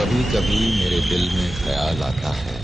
कभी कभी मेरे दिल में ख्याल आता है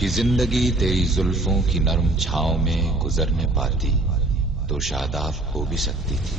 कि ज़िंदगी तेरी जुल्फों की नरम छाव में गुजरने पाती तो शादाब हो भी सकती थी।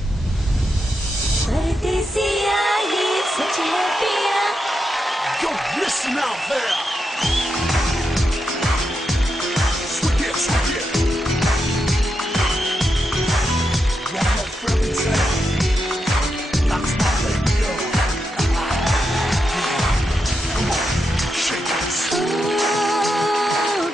परदेसिया ये सच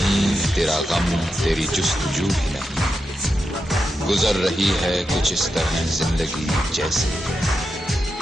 नहीं तेरा गम, तेरी जुस्तजू भी नहीं। गुजर रही है कुछ इस तरह ज़िंदगी जैसे।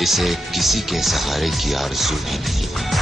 इसे किसी के सहारे की आरज़ू भी नहीं।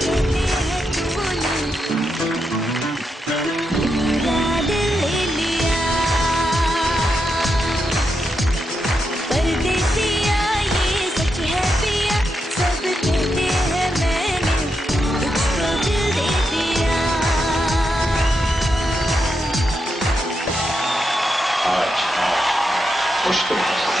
बरसा।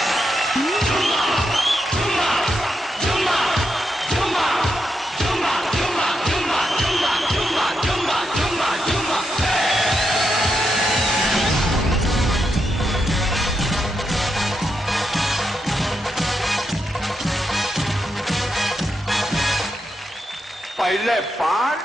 पहले पान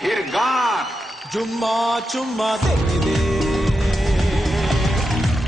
फिर गान चुम्मा चुम्मा दे दे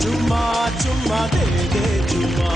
चुम्मा चुम्मा दे दे चुम्मा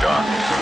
dark.